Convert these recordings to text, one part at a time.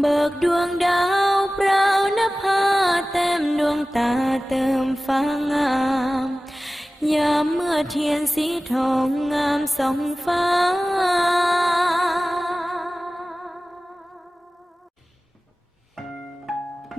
เบิกดวงดาวเปล่านภาแต้มดวงตาเติมฟ้างาม ยามเมื่อเทียนสีทองงามสองฟ้า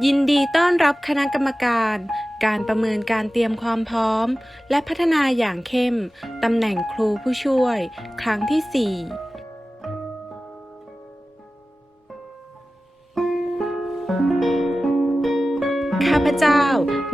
ยินดีต้อนรับคณะกรรมการ การประเมินการเตรียมความพร้อม และพัฒนาอย่างเข้ม ตำแหน่งครูผู้ช่วย ครั้งที่ 4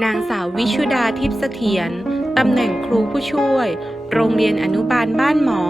นางสาววิชุดาทิพย์เสถียรตำแหน่งครูผู้ช่วย โรงเรียนอนุบาลบ้านหมอ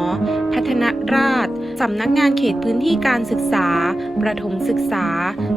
พัฒนราชสำนักงานเขตพื้นที่การศึกษา ประถมศึกษา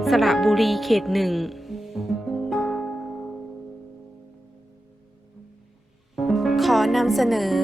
สระบุรีเขตหนึ่งขอนำเสนอ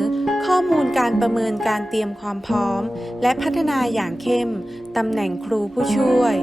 ข้อมูลการประเมินการเตรียมความพร้อม และพัฒนาอย่างเข้มตำแหน่งครูผู้ช่วย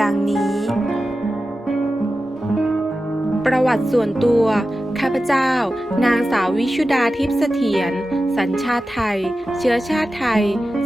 ดังนี้ ประวัติส่วนตัว ข้าพเจ้า นางสาววิชุดาทิพย์เสถียร สัญชาติไทย เชื้อชาติไทย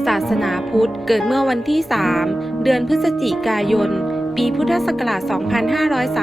ศาสนาพุทธ เกิดเมื่อวันที่ 3 เดือนพฤศจิกายน ปีพุทธศักราช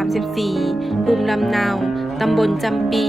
2534 ภูมิลำเนา ตำบลจำปี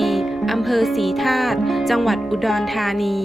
อำเภอศรีธาตุ จังหวัดอุดรธานี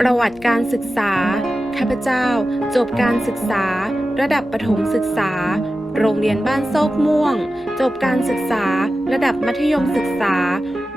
ประวัติการศึกษา ข้าพเจ้า จบการศึกษา ระดับประถมศึกษา โรงเรียนบ้านโซกม่วง จบการศึกษา ระดับมัธยมศึกษา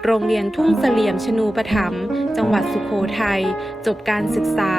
โรงเรียนทุ่งเสลี่ยมชนูปถัมภ์จังหวัดสุโขทัย จบการศึกษา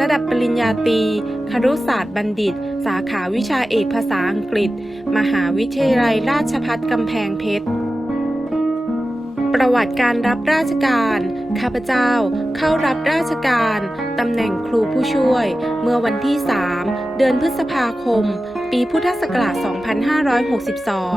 ระดับปริญญาตรีครุศาสตร์บัณฑิต สาขาวิชาเอกภาษาอังกฤษ มหาวิทยาลัยราชภัฏกำแพงเพชร ประวัติการรับราชการ ข้าพเจ้าเข้ารับราชการ ตำแหน่งครูผู้ช่วย เมื่อวันที่ 3 เดือนพฤษภาคม ปีพุทธศักราช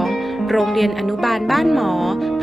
2562 โรงเรียนอนุบาลบ้านหมอ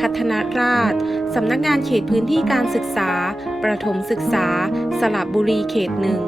พัฒนาราช สำนักงานเขตพื้นที่การศึกษา ประถมศึกษา สระบุรีเขตหนึ่ง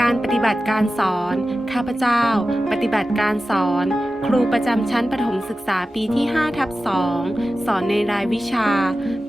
การปฏิบัติการสอน ข้าพเจ้า ปฏิบัติการสอน ครูประจำชั้นประถมศึกษาปีที่5ทับ2สอนในรายวิชา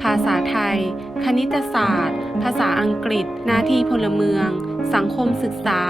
ภาษาไทย คณิตศาสตร์ ภาษาอังกฤษ หน้าที่พลเมือง สังคมศึกษา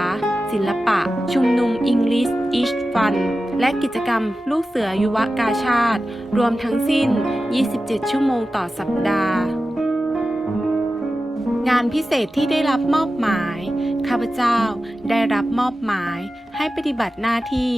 ศิลปะ ชุมนุม English East Fun และกิจกรรมลูกเสือยุวกาชาติ รวมทั้งสิ้น 27 ชั่วโมงต่อสัปดาห์ งานพิเศษที่ได้รับมอบหมาย ข้าพเจ้าได้รับมอบหมายให้ปฏิบัติหน้าที่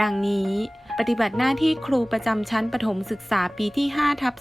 ดังนี้ ปฏิบัติหน้าที่ครูประจำชั้นประถมศึกษาปีที่5ทับ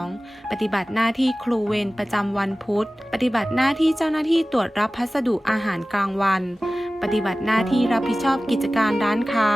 2ปฏิบัติหน้าที่ครูเวรประจำวันพุธ ปฏิบัติหน้าที่เจ้าหน้าที่ตรวจรับพัสดุอาหารกลางวัน ปฏิบัติหน้าที่รับผิดชอบกิจการร้านค้า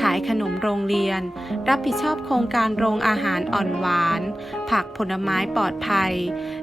ขายขนมโรงเรียน รับผิดชอบโครงการโรงอาหารอ่อนหวาน ผักผลไม้ปลอดภัย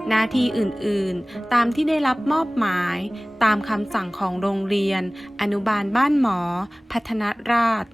หน้าที่อื่นๆ ตามที่ได้รับมอบหมาย ตามคำสั่งของโรงเรียน อนุบาลบ้านหมอ พัฒนราช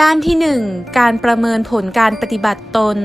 ด้านที่ 1 การประเมินผลการปฏิบัติตน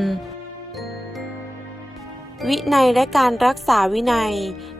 วินัยและการรักษาวินัย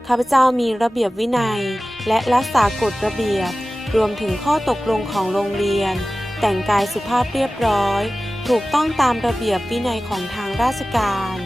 ข้าพเจ้ามีระเบียบวินัย และรักษากฎระเบียบ รวมถึงข้อตกลงของโรงเรียน แต่งกายสุภาพเรียบร้อย ถูกต้องตามระเบียบวินัยของทางราชการ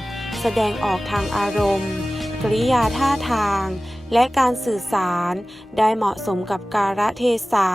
แสดงออกทางอารมณ์ กริยาท่าทาง และการสื่อสารได้เหมาะสมกับกาลเทศะ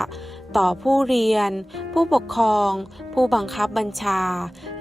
ต่อผู้เรียน ผู้ปกครอง ผู้บังคับบัญชา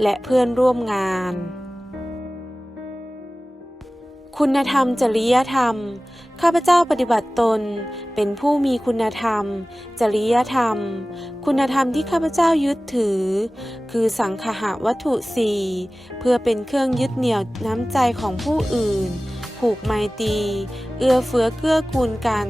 และเพื่อนร่วมงาน คุณธรรมจริยธรรม ข้าพเจ้าปฏิบัติตน เป็นผู้มีคุณธรรม จริยธรรม คุณธรรมที่ข้าพเจ้ายึดถือ คือสังคหวัตถุสี่เพื่อเป็นเครื่องยึดเหนี่ยวน้ำใจของผู้อื่น ผูกไมตรีเอื้อเฟื้อเกื้อกูลกัน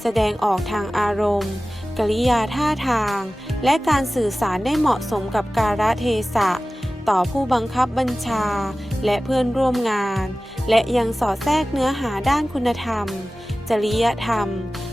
แสดงออกทางอารมณ์ กริยาท่าทาง และการสื่อสารได้เหมาะสมกับกาลเทศะ ต่อผู้บังคับบัญชา และเพื่อนร่วมงาน และยังสอดแทรกเนื้อหาด้านคุณธรรม จริยธรรม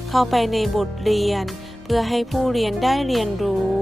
เข้าไปในบทเรียน เพื่อให้ผู้เรียนได้เรียนรู้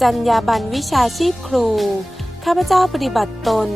จรรยาบรรณวิชาชีพครู ข้าพเจ้าปฏิบัติตน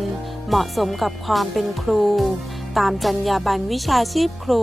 เหมาะสมกับความเป็นครู ตามจรรยาบรรณวิชาชีพครู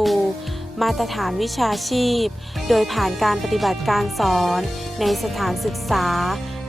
มาตรฐานวิชาชีพ โดยผ่านการปฏิบัติการสอนในสถานศึกษา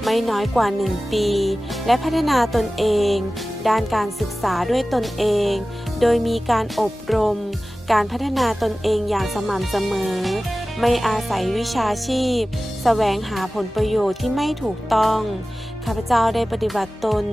ไม่น้อยกว่า 1 ปี และพัฒนาตนเอง ด้านการศึกษาด้วยตนเอง โดยมีการอบรม การพัฒนาตนเองอย่างสม่ำเสมอ ไม่อาศัยวิชาชีพแสวงหาผลประโยชน์ที่ไม่ถูกต้อง ข้าพเจ้าได้ปฏิบัติตน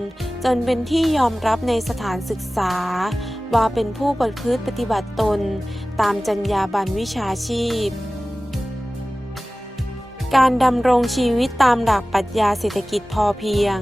จนเป็นที่ยอมรับในสถานศึกษา ว่าเป็นผู้ประพฤติปฏิบัติตน ตามจรรยาบรรณวิชาชีพ การดำรงชีวิตตามหลักปรัชญาเศรษฐกิจพอเพียง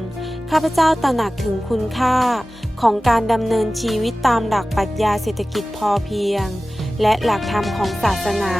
ข้าพเจ้าตระหนักถึงคุณค่าของการดำเนินชีวิตตามหลักปรัชญาเศรษฐกิจพอเพียง และหลักธรรมของศาสนา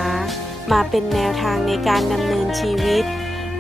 มาเป็นแนวทางในการดำเนินชีวิต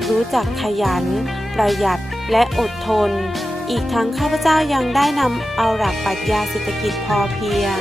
รู้จักขยัน ประหยัดและอดทน อีกทั้งข้าพเจ้ายังได้นำเอาหลักปรัชญาเศรษฐกิจพอเพียง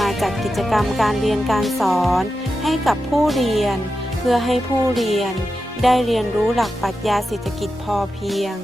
มาจัดกิจกรรมการเรียนการสอนให้กับผู้เรียน เพื่อให้ผู้เรียน ได้เรียนรู้หลักปรัชญาเศรษฐกิจพอเพียง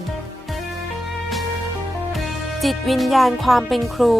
จิตวิญญาณความเป็นครู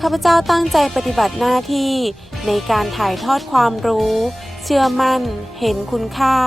ข้าพเจ้าตั้งใจปฏิบัติหน้าที่ในการถ่ายทอดความรู้ เชื่อมั่น เห็นคุณค่า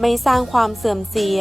ไม่สร้างความเสื่อมเสีย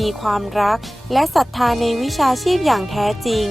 มีความรักและศรัทธาในวิชาชีพอย่างแท้จริง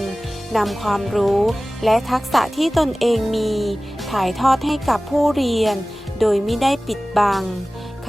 นำความรู้และทักษะที่ตนเองมี ถ่ายทอดให้กับผู้เรียน โดยไม่ได้ปิดบัง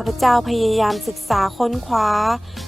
ข้าพเจ้าพยายามศึกษาค้นคว้า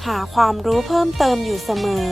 หาความรู้เพิ่มเติมอยู่เสมอ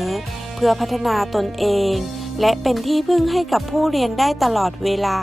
เพื่อพัฒนาตนเอง และเป็นที่พึ่งให้กับผู้เรียนได้ตลอดเวลา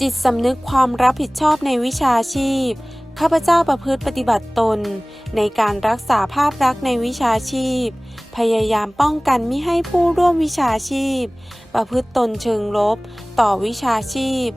จิตสำนึกความรับผิดชอบในวิชาชีพ ข้าพเจ้าประพฤติปฏิบัติตน ในการรักษาภาพลักษณ์ในวิชาชีพ พยายามป้องกันมิให้ผู้ร่วมวิชาชีพ ประพฤติตนเชิงลบ ต่อวิชาชีพ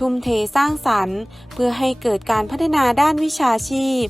ทุ่มเทสร้างสรรค์ เพื่อให้เกิดการพัฒนาด้านวิชาชีพ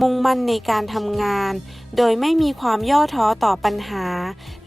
มุ่งมั่นในการทำงาน โดยไม่มีความย่อท้อต่อปัญหา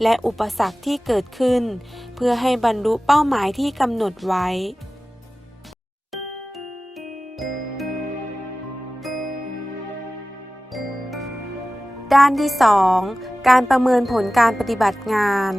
และอุปสรรคที่เกิดขึ้น เพื่อให้บรรลุเป้าหมายที่กำหนดไว้ด้านที่ 2 การประเมินผลการปฏิบัติงาน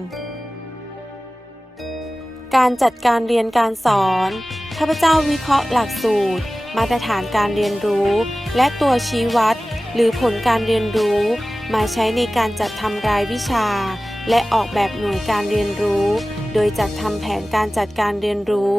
การจัดการเรียนการสอน ข้าพเจ้าวิเคราะห์หลักสูตร มาตรฐานการเรียนรู้ และตัวชี้วัด หรือผลการเรียนรู้ มาใช้ในการจัดทำรายวิชา และออกแบบหน่วยการเรียนรู้ โดยจัดทำแผนการจัดการเรียนรู้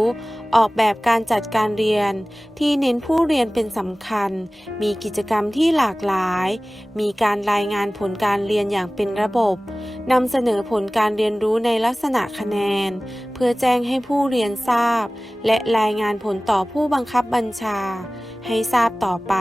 ออกแบบการจัดการเรียน ที่เน้นผู้เรียนเป็นสำคัญ มีกิจกรรมที่หลากหลาย มีการรายงานผลการเรียนอย่างเป็นระบบนำเสนอผลการเรียนรู้ในลักษณะคะแนน เพื่อแจ้งให้ผู้เรียนทราบ และรายงานผลต่อผู้บังคับบัญชา ให้ทราบต่อไป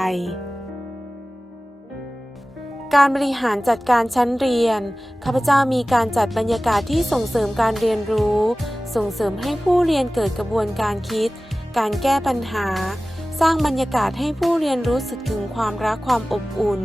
การบริหารจัดการชั้นเรียน ข้าพเจ้ามีการจัดบรรยากาศที่ส่งเสริมการเรียนรู้ ส่งเสริมให้ผู้เรียนเกิดกระบวนการคิด การแก้ปัญหา สร้างบรรยากาศให้ผู้เรียนรู้สึกถึงความรักความอบอุ่น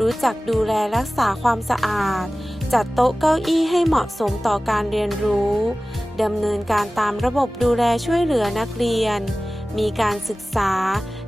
รู้จักดูแลรักษาความสะอาด จัดโต๊ะเก้าอี้ให้เหมาะสมต่อการเรียนรู้ดำเนินการตามระบบดูแลช่วยเหลือนักเรียน มีการศึกษา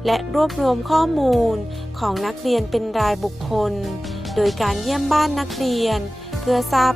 และรวบรวมข้อมูลของนักเรียนเป็นรายบุคคล โดยการเยี่ยมบ้านนักเรียน เพื่อทราบ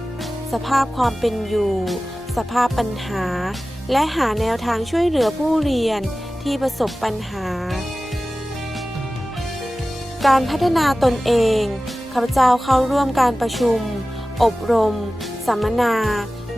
สภาพความเป็นอยู่ สภาพปัญหา และหาแนวทางช่วยเหลือผู้เรียนที่ประสบปัญหา การพัฒนาตนเองข้าพเจ้าเข้าร่วมการประชุม อบรม สัมมนา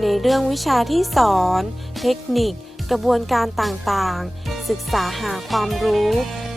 ในเรื่องวิชาที่สอน เทคนิค กระบวนการต่างๆ ศึกษาหาความรู้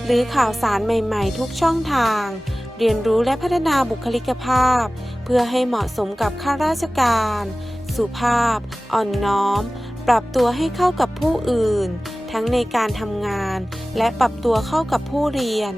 หรือข่าวสารใหม่ๆ ทุกช่องทาง เรียนรู้และพัฒนาบุคลิกภาพ เพื่อให้เหมาะสมกับข้าราชการ สุภาพ อ่อนน้อม ปรับตัวให้เข้ากับผู้อื่น ทั้งในการทำงาน และปรับตัวเข้ากับผู้เรียน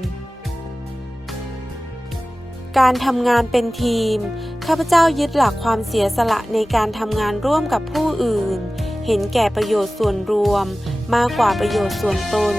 การทำงานเป็นทีม ข้าพเจ้ายึดหลักความเสียสละในการทำงานร่วมกับผู้อื่น เห็นแก่ประโยชน์ส่วนรวม มากกว่าประโยชน์ส่วนตน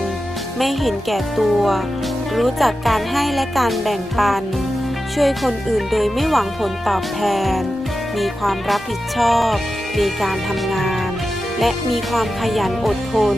ไม่เห็นแก่ตัว รู้จักการให้และการแบ่งปัน ช่วยคนอื่นโดยไม่หวังผลตอบแทน มีความรับผิดชอบในการทำงาน และมีความขยันอดทน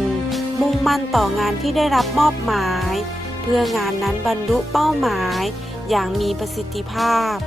มุ่งมั่นต่องานที่ได้รับมอบหมาย เพื่องานนั้นบรรลุเป้าหมายอย่างมีประสิทธิภาพ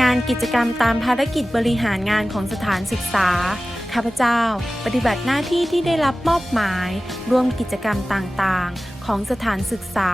งานกิจกรรมตามภารกิจบริหารงานของสถานศึกษา ข้าพเจ้า ปฏิบัติหน้าที่ที่ได้รับมอบหมาย ร่วมกิจกรรมต่างๆ ของสถานศึกษา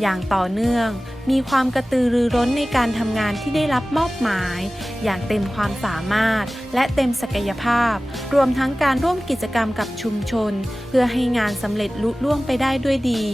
อย่างต่อเนื่อง มีความกระตือรือร้นในการทำงานที่ได้รับมอบหมาย อย่างเต็มความสามารถ และเต็มศักยภาพ รวมทั้งการร่วมกิจกรรมกับชุมชน เพื่อให้งานสำเร็จลุล่วงไปได้ด้วยดี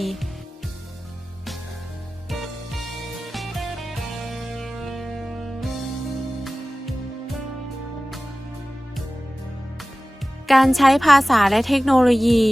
การใช้ภาษาและเทคโนโลยี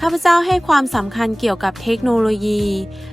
ข้าพเจ้าให้ความสำคัญเกี่ยวกับเทคโนโลยี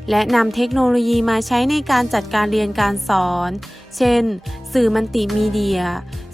และนำเทคโนโลยีมาใช้ในการจัดการเรียนการสอน เช่น สื่อมัลติมีเดีย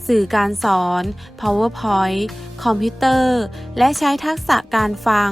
สื่อการสอน PowerPoint คอมพิวเตอร์ และใช้ทักษะการฟัง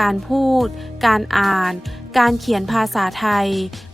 การพูด การอ่าน การเขียนภาษาไทย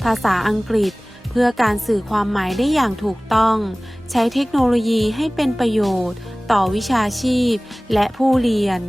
ภาษาอังกฤษ พื่อการสื่อความหมายได้อย่างถูกต้อง ใช้เทคโนโลยีให้เป็นประโยชน์ ต่อวิชาชีพ และผู้เรียน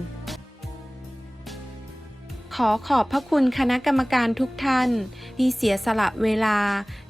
ขอขอบพระคุณคณะกรรมการทุกท่าน ที่เสียสละเวลา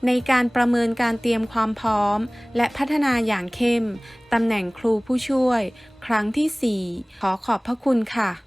ในการประเมินการเตรียมความพร้อม และพัฒนาอย่างเข้มตำแหน่งครูผู้ช่วย ครั้งที่ 4 ขอขอบพระคุณค่ะ